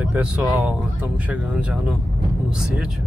Oi pessoal, estamos chegando já no, no sítio.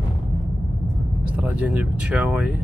Estradinha de chão aí.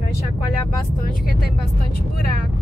Vai chacoalhar bastante porque tem bastante buraco.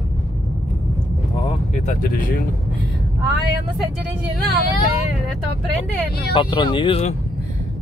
Ó, quem tá dirigindo? Ai, eu não sei dirigir não, não sei, eu tô aprendendo. Eu- Patronizo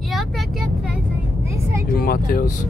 E eu tô aqui atrás aí, nem sei e o Matheus.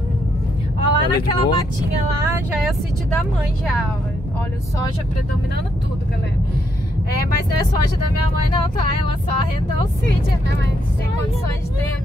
Ó, lá de naquela matinha lá já é o sítio da mãe já. Olha, o soja predominando tudo, galera. É, mas não é soja da minha mãe não, tá? Ela só arrendou o sítio. A minha mãe tem condições de ter.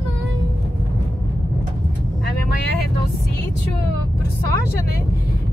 A minha mãe arrendou o sítio pro soja, né?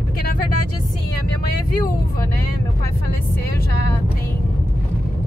Porque na verdade, assim, a minha mãe é viúva, né? Meu pai faleceu já tem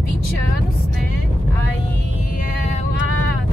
20 anos, né? Aí ela.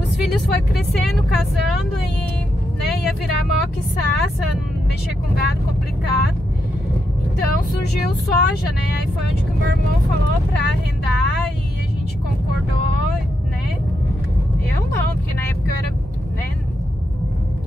Os filhos foram crescendo, casando e né, ia virar maior que sassa, mexer O soja, né? Aí foi onde que o meu irmão falou pra arrendar e a gente concordou, né? Eu não, porque na época eu era, né,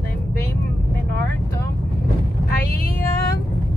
né, bem menor, então. Aí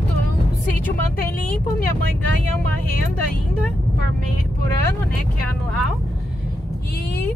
tu- o sítio mantém limpo, minha mãe ganha uma renda ainda por, me, por ano, né? Que é anual. E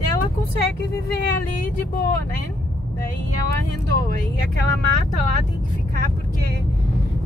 ela consegue viver ali de boa, né? Daí ela arrendou. Aí aquela mata lá tem que ficar porque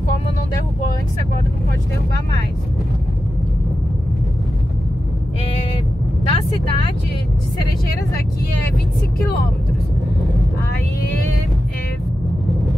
como não derrubou antes, agora não pode derrubar mais. É, da cidade de Cerejeiras aqui é 25 quilômetros. Aí, é,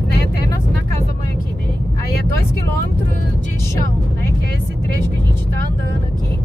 né, até nós, na casa da mãe aqui, né? Aí é 2 quilômetros de chão, né? Que é esse trecho que a gente tá andando aqui.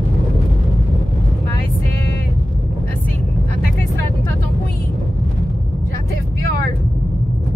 Mas é, assim, até que a estrada não tá tão ruim. Já teve pior.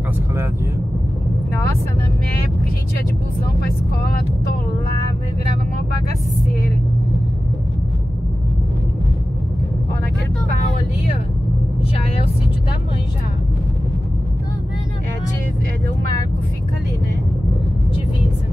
Cascalhadinha. Nossa, na minha época a gente ia de busão pra escola, atolava e virava uma bagaceira. Ó, naquele pau ali, ó, já é o sítio da mãe já. Tô vendo a É, de, é o marco fica ali, né? Divisa.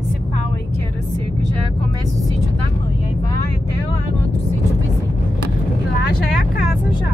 Esse pau aí que era cerca, já começa o sítio da mãe. Aí vai até lá no outro sítio vizinho. E lá já é a casa já.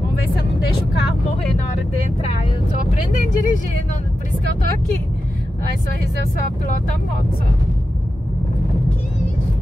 Vamos ver se eu não deixo o carro morrer na hora de entrar. Eu aprendendo a dirigir, não- por isso que eu tô aqui. Aí sorriso eu só piloto a moto só. Que isso?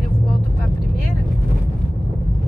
Eu volto pra primeira.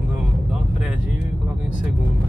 Não, dá uma freadinha e coloca em segunda.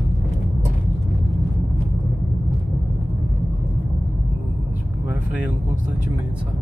Hum, Tipo, vai freando constantemente, sabe?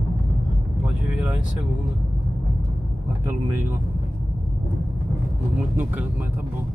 Pode virar em segunda. Lá pelo meio lá. Muito no canto, mas tá bom.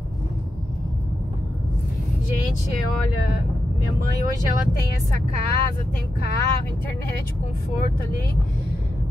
Gente, olha, minha mãe hoje ela tem essa casa, tem carro, internet, conforto ali.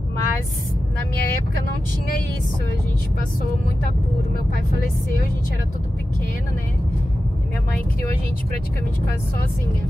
Mas na minha época não tinha isso. A gente passou muito apuro. Meu pai faleceu, a gente era tudo pequeno, né? E minha mãe criou a gente praticamente quase sozinha.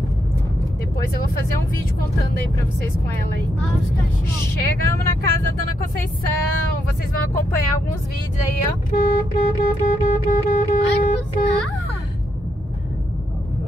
Depois eu vou fazer um vídeo contando aí pra vocês com ela aí. Olha os cachorros. Chegamos acompanhar alguns vídeos aí, ó.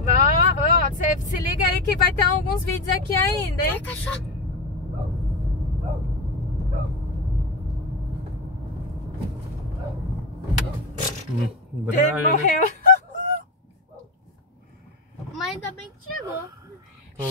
Ó, ó, Você se liga aí que vai ter alguns vídeos aqui ainda, hein? Vai, cachorro. Hum, Ele né? morreu. Mas ainda bem que chegou.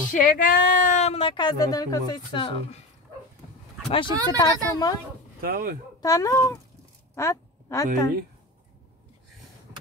Chegamos na casa da Vamos Dona Conceição. Eu achei que você tava filmando. Tá, ué. Tá não. Ah, ah tá. Aí.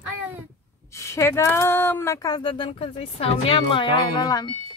Ai, ai, ai. Chegamos na casa da Dona Conceição. Minha mãe, carro, olha, vai né? lá.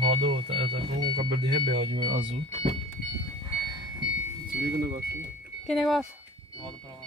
Roda ela tá com o cabelo de rebelde meu, azul. Desliga o negócio aí. Que negócio? Roda pra lá.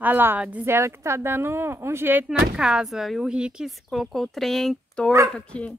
Olha lá, diz ela que tá dando um, um jeito na casa. E o Rick colocou o trem torto aqui.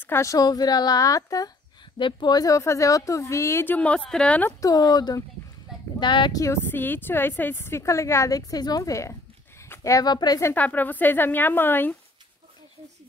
Os cachorros viram lata. Depois eu vou fazer outro vídeo mostrando tudo. Daqui o sítio, aí vocês ficam ligados aí que vocês vão ver. Eu vou apresentar pra vocês a minha mãe.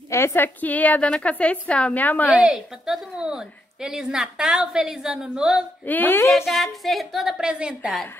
Essa aqui é a Dona Conceição, minha mãe. Ei, pra todo mundo. Feliz Natal, feliz Ano Novo. Vamos Ixi. chegar que seja todo apresentado.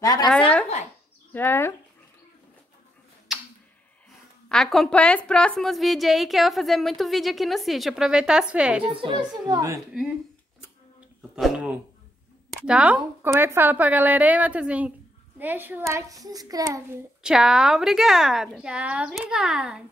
Vai abraçar é? ou vai? Já. Acompanha os próximos vídeos aí que eu vou fazer muito vídeo aqui no sítio, aproveitar as férias. Já tá no. Então, como é que fala pra galera aí, Matheusinho? Deixa o like e se inscreve. Tchau, obrigada. Tchau, obrigada.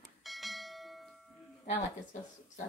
Tá, Matheus, sua, sua